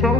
How's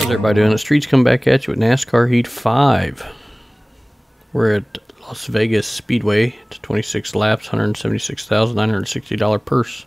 everybody doing? The Streetz come back at you with NASCAR Heat 5. We're at Las Vegas Speedway. It's 26 laps, $176,960 purse.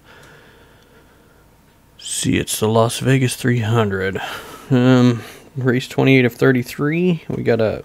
See, it's the Las Vegas 300. Um, race 28 of 33. We got a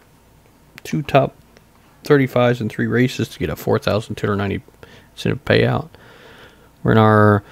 two top 35s and three races to get a 4,290 incentive payout. We're in our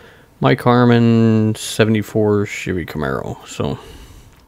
Mike Harmon 74 Chevy Camaro. So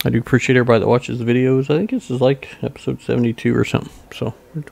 I do appreciate everybody that watches the videos. I think this is like episode 72 or something. So we're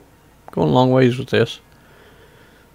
going a long ways with this.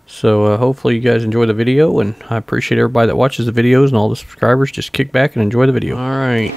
So uh, hopefully you guys enjoy the video, and I appreciate everybody that watches the videos and all the subscribers. Just kick back and enjoy the video. All right,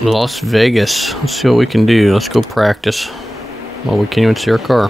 Las Vegas. Let's see what we can do. Let's go practice. Well, we can't even see our car.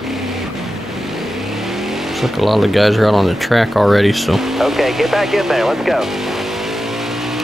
Looks like a lot of the guys are out on the track already, so. Okay, get back in there. Let's go.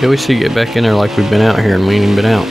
Yeah, we see get back in there like we've been out here and we ain't even been out.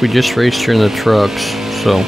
We just raced here in the trucks, so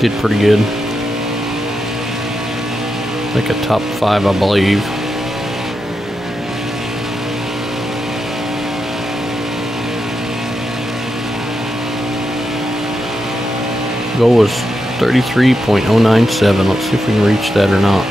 did pretty good. Like a top five, I believe. Goal was 33.097. Let's see if we can reach that or not.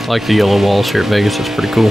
I like the yellow walls here at Vegas. It's pretty cool.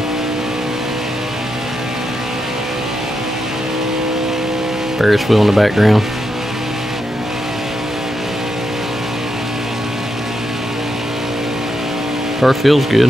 Ferris wheel in the background. Car feels good.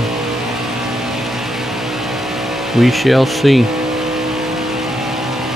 We shall see.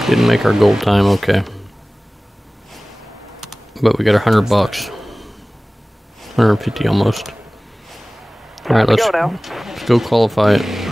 Didn't make our goal time, okay. But we got a hundred bucks. 150 almost. Alright, let's, go let's go qualify it.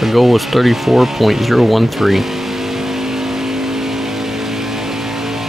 The goal was 34.013.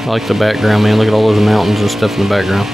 I like the background, man. Look at all those mountains and stuff in the background.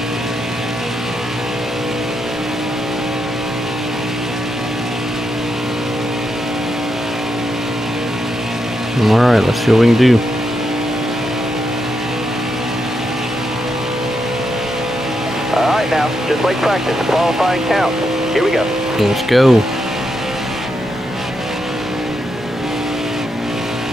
Alright, let's see what we can do. All right now, just like practice, qualifying counts. Here we go. Let's go.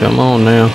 Come on now.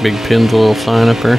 Big pin's a little sign up there.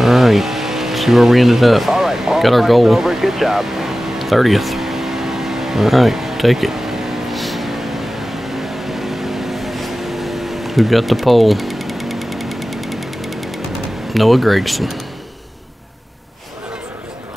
Alright. See where we ended up. All right, Got our goal. Over. Good job. 30th. Alright, take it. Who got the pole? Noah Gragson.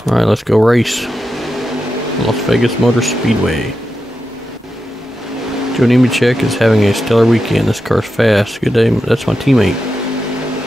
Alright, let's go race. Las Vegas Motor Speedway. Joe Nemechek is having a stellar weekend. This car's fast. Good day. That's my teammate.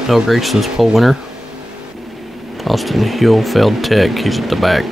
Noah Gragson's pole winner. Austin Hill failed Tech. He's at the back.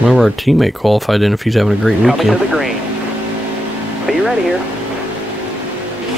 Remember our teammate qualified in if he's having a great Coming to weekend. the green. Be ready here.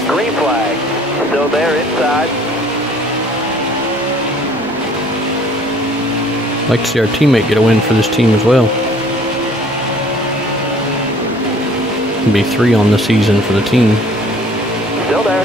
Green flag. Still there inside. like to see our teammate get a win for this team as well. Be three on the season for the team. Still there.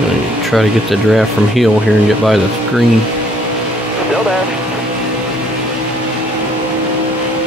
Gonna try to get the draft from Hill here and get by the green. Still there.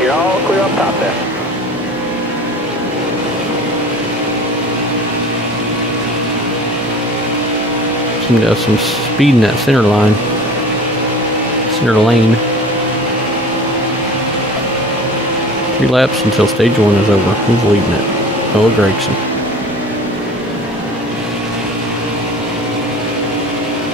You're all clear up top there. Seem to have some speed in that center line. Center lane. Three laps until stage one is over. Who's leading it? Noah Gragson.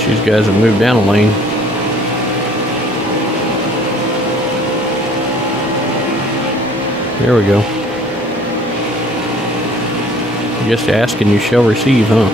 Wish these guys would move down a lane. There we go. Just asking you shall receive, huh?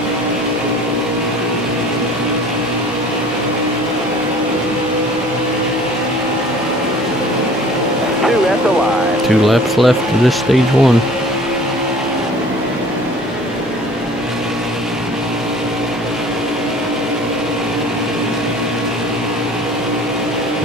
Two at the. Two laps left of this stage one.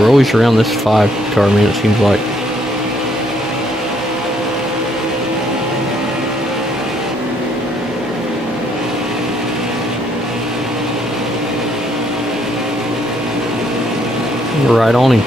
We're always around this five car, man, it seems like. We're right on him.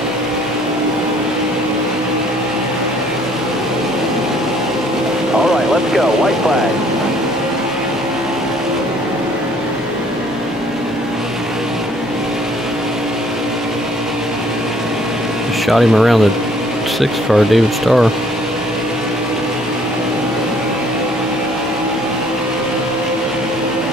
All right, let's go. White flag. Shot him around the six car, David Starr.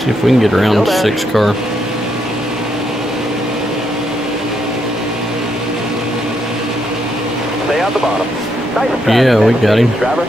See if we can get around the six car. Stay on the bottom. Nice Yeah, we got him. Driver.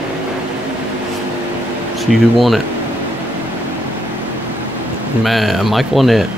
See who won it. Man, Michael Annett.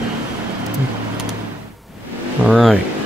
All right.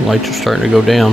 Lights are starting to go down.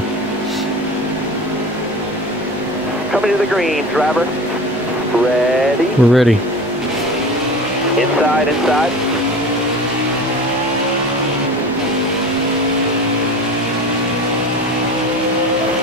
Coming to the green, driver. Ready. We're ready. Inside, inside.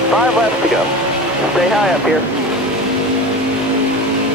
Five laps to go. Stay high up here.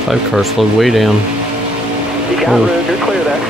Five car slowed way down. You got Oh. room. You're clear there.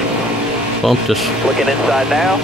Bumped us. Looking inside now.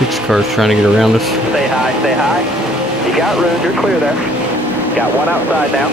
Six cars trying to get around us. Stay high, stay high. You got room. You're clear there. Got one outside now.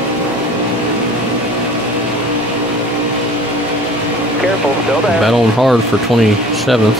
Careful, still there. Battling hard for 27th.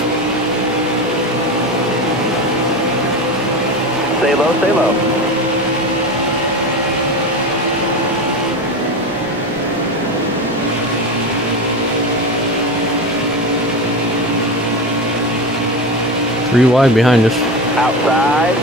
Stay low, stay low. Three wide behind us. Outside.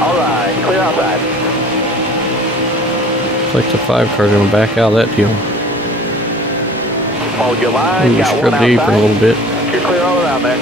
All right, clear outside. Looks like the five car's gonna back out of that deal. Hold your line. Got one scrub the apron a little bit. You're clear all around there.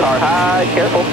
Car high, careful.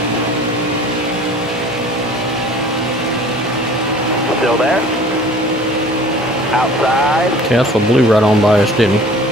Still there. Outside. Castle blew right on by us, didn't he?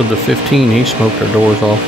So the 15, he smoked our doors off.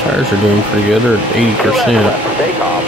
Tires are doing pretty good. They're at 80%. left. Stay calm.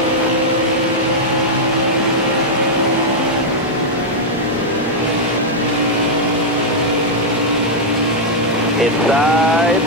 Inside.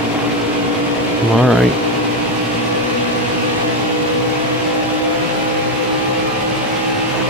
All right.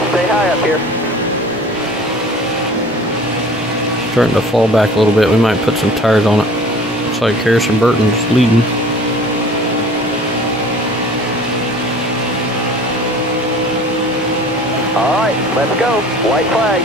Stay high up here. Starting to fall back a little bit. We might put some tires on it. Looks like Harrison Burton's leading. All right, let's go. White flag.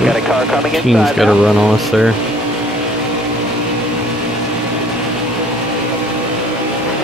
Got a car coming inside Team's got a run on us there.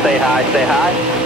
Stay high, stay high.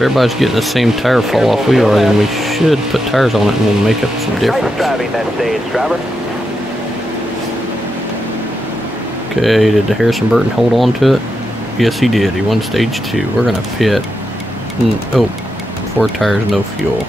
If everybody's getting the same tire fall off we are, then we should put tires on it and we'll make up some Nice difference. driving that stage, driver. Okay, did Harrison Burton hold on to it? Yes, he did. He won stage two. We're gonna pit. Mm, oh, four tires, no fuel.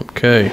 Okay.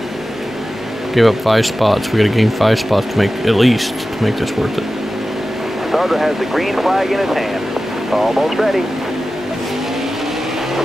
Give up five spots. We gotta gain five spots to make, at least, to make this worth it. Starter has the green flag in his hand. Almost ready.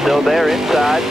Still there inside.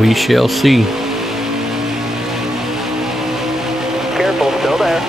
We shall see. Careful, still there.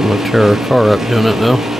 I'm gonna tear our car up doing it though.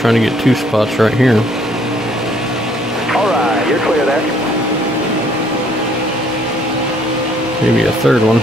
Trying to get two spots right here. All right, you're clear there. Maybe a third one.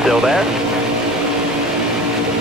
Still there.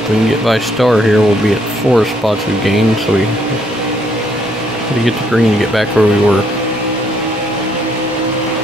If we can get by Starr here, we'll be at four spots we've gained, so we gotta get to green to get back where we were.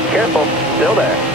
Careful, still there.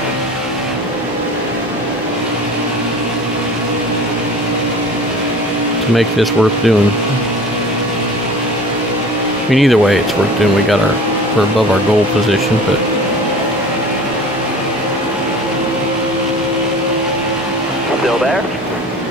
To make this worth doing. I mean, either way, it's worth doing. We got our, we're above our goal position, but Still there.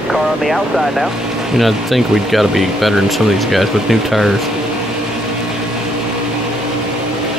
Car on the outside now. you know, I think we'd got to be better than some of these guys with new tires.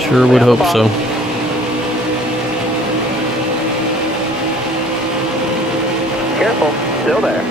Sure would hope so. Careful, still there.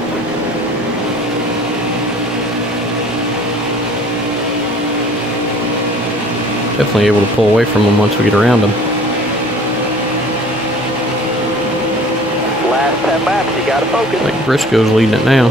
Definitely able to pull away from them once we get around them. Last 10 laps, you gotta focus. I think Briscoe's leading it now.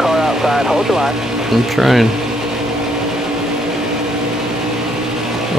Car outside, hold your line. I'm trying.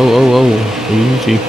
Oh, oh, oh. Easy.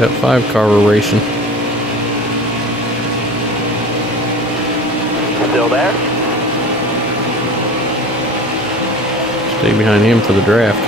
That five car we're racing. Still there. Stay behind him for the draft.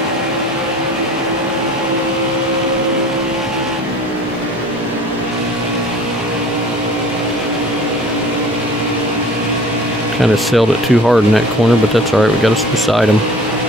Kind of sailed it too hard in that corner, but that's alright. We got us beside him.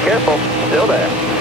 Careful, still there.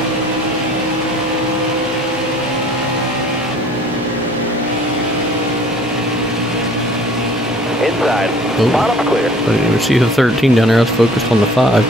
Inside. Oh. Bottom's clear. I didn't even see the 13 down there. I was focused on the 5.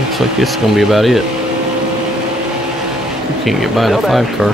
Looks like this is going to be about it. We can't get by the Still 5 car.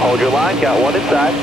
Hold your line, got one inside.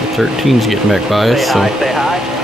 The 13's getting back by us, Stay so high,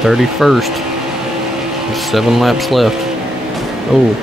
stay high. thirty-first. Seven laps left. Oh,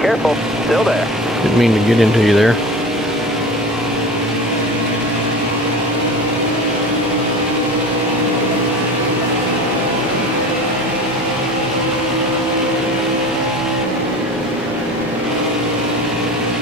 Careful, still there. didn't mean to get into you there.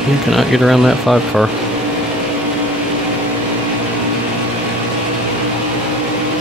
You cannot get around that five car.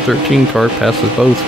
Thirteen car passes both.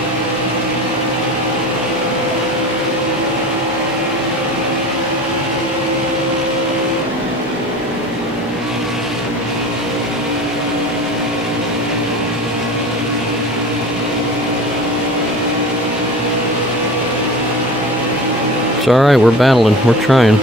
It's alright, we're battling, we're trying.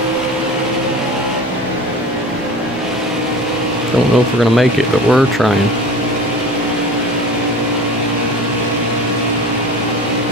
Don't know if we're gonna make it, but we're trying.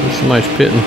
There's somebody's pitting.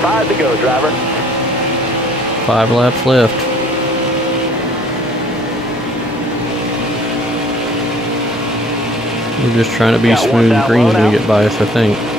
Five to go, driver. Five laps left. We're just trying to be Got smooth. Green's gonna now. get by us, I think.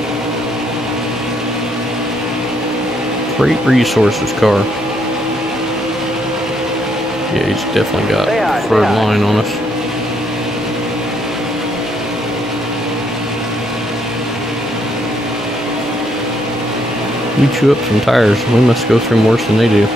Great resources car. Yeah, he's definitely got third line on us. We chew up some tires. We must go through them worse than they do.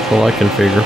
That's all I can figure.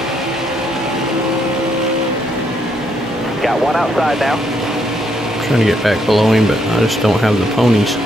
Got one outside now. I'm trying to get back below him, but I just don't have the ponies.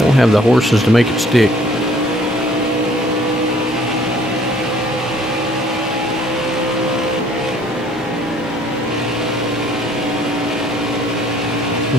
Don't have the horses to make it stick.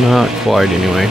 Not quite, anyway.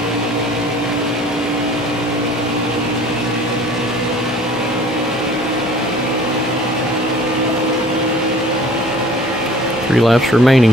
Three laps remaining.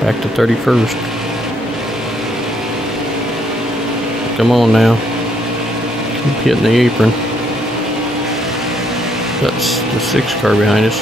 Back to 31st. Come on now. Keep hitting the apron. That's the six car behind us.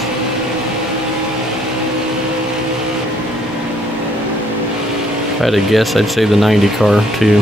If I had to guess, I'd say the 90 car too.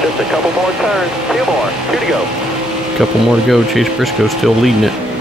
Just a couple more turns. Two more. Two to go. Couple more to go. Chase Briscoe still leading it.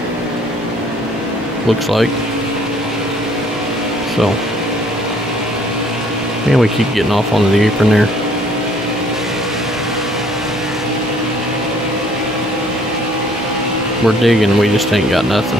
Looks like. So. Man, we keep getting off onto the apron there. We're digging, we just ain't got nothing.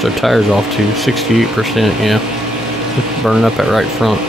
So tires off to 68%, yeah. Burning up at right front.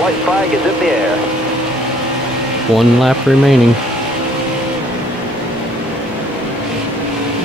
White flag is in the air. One lap remaining.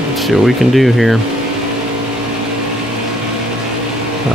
Let's see what we can do here.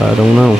I don't know.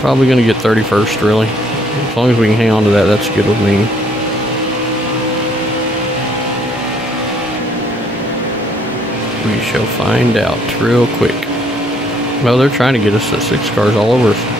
Probably going to get 31st, really. As long as we can hang on to that, that's good with me. We shall find out real quick. Well, they're trying to get us at six cars all over us.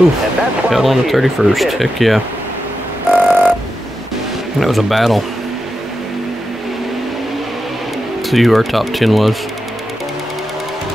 Oof. And that's why Held on the 31st. Heck yeah. That was a battle. See who our top 10 was.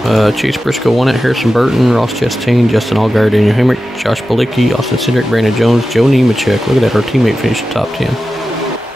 Uh, Chase Briscoe won it. Harrison Burton, Ross Chastain, Justin Allgaier, Daniel Hemric, Josh Bilicki, Austin Cindric, Brandon Jones, Joe Nemechek. Look at that. Our teammate finished top 10.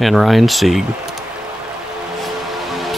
And Ryan Sieg.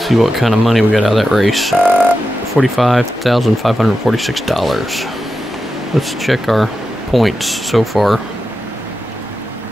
See what kind of money we got out of that race. $45,546. Let's check our points so far.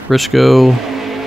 Briscoe,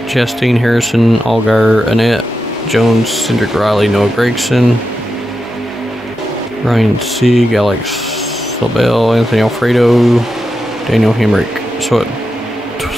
Chastain, Harrison, Allgaier, Annett, Jones, Cindric Riley, Noah Gragson, Ryan Sieg, Alex LaBelle, Anthony Alfredo, Daniel Hemric. So it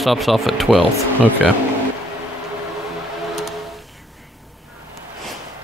stops off at 12th. Okay.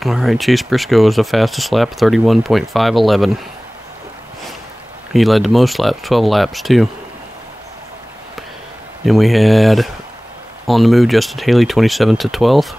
Alright, Chase Briscoe was the fastest lap, 31.511. He led the most laps, 12 laps too. Then we had on the move Justin Haley, 27 to 12th.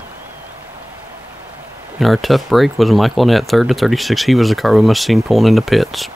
And our tough break was Michael Annett, 3rd to 36. He was the car we must have seen pulling into pits.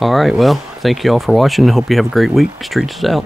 Alright, well, thank you all for watching. Hope you have a great week. Streetz is out.